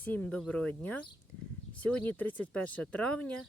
Всім доброго дня! Сьогодні 31 травня.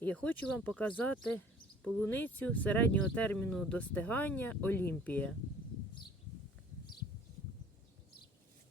і Я хочу вам показати полуницю середнього терміну достигання Олімпія.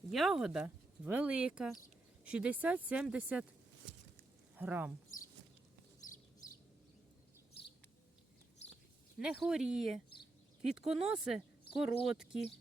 Ягода велика, 60-70 грам. Не хворіє. Квітконоси короткі.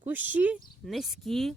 Кущі низькі.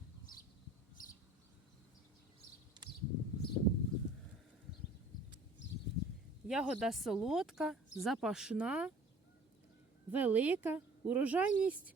Ягода солодка, запашна, велика, урожайність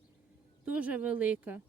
теж велика.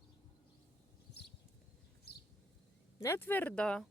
Не тверда.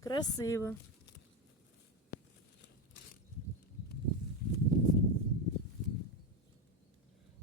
Красива.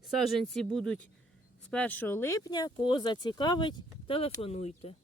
Саджанці будуть з 1 липня. Кого зацікавить, телефонуйте.